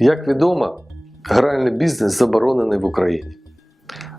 Як відомо, гральний бізнес заборонений в Україні.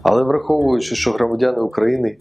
Але враховуючи, що громадяни України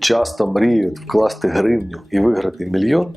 часто мріють вкласти гривню і виграти мільйон,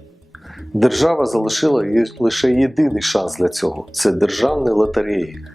держава залишила лише єдиний шанс для цього це державні лотереї,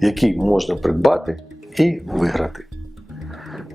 які можна придбати і виграти.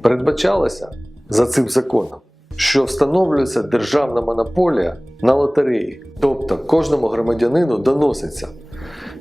Передбачалося за цим законом, що встановлюється державна монополія на лотереї. Тобто кожному громадянину доноситься,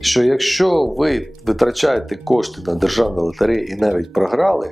що якщо ви витрачаєте кошти на державні лотереї і навіть програли,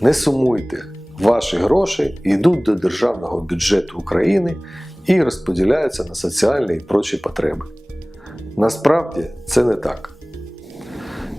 не сумуйте. Ваші гроші йдуть до державного бюджету України і розподіляються на соціальні і прочі потреби. Насправді це не так.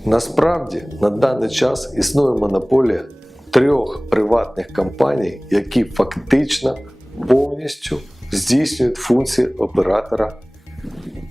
Насправді на даний час існує монополія трьох приватних компаній, які фактично повністю здійснюють функції оператора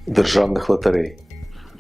державних лотерей.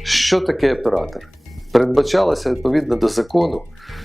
Що таке оператор? Передбачалося відповідно до закону,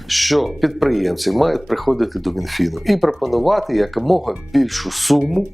що підприємці мають приходити до Мінфіну і пропонувати якомога більшу суму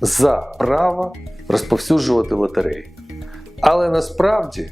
за право розповсюджувати лотереї. Але насправді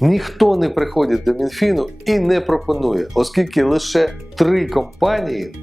ніхто не приходить до Мінфіну і не пропонує, оскільки лише три компанії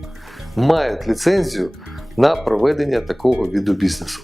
мають ліцензію на проведення такого віду бізнесу.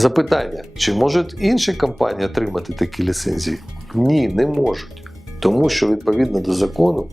Запитання: чи можуть інші компанії отримати такі ліцензії? Ні, не можуть. Тому що відповідно до закону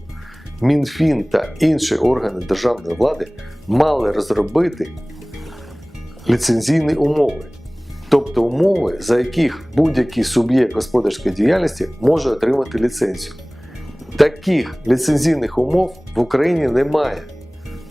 Мінфін та інші органи державної влади мали розробити ліцензійні умови. Тобто умови, за яких будь-який суб'єкт господарської діяльності може отримати ліцензію. Таких ліцензійних умов в Україні немає.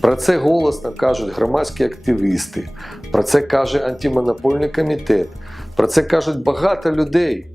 Про це голосно кажуть громадські активісти, про це каже антимонопольний комітет, про це кажуть багато людей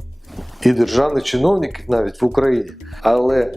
і державних чиновників навіть в Україні. Але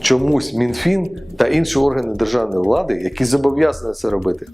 чомусь Мінфін та інші органи державної влади, які зобов'язані це робити,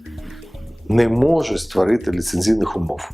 не можуть створити ліцензійних умов.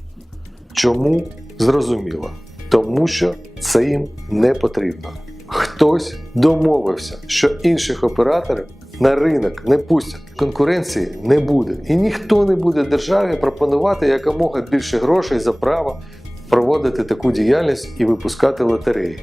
Чому зрозуміло? Тому що це їм не потрібно. Хтось домовився, що інших операторів на ринок не пустять. Конкуренції не буде. І ніхто не буде державі пропонувати якомога більше грошей за право проводити таку діяльність і випускати лотереї.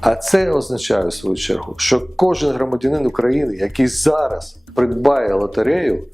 А це означає в свою чергу, що кожен громадянин України, який зараз придбає лотерею,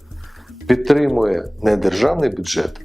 підтримує не державний бюджет,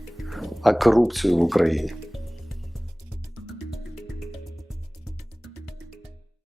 а корупцію в Україні.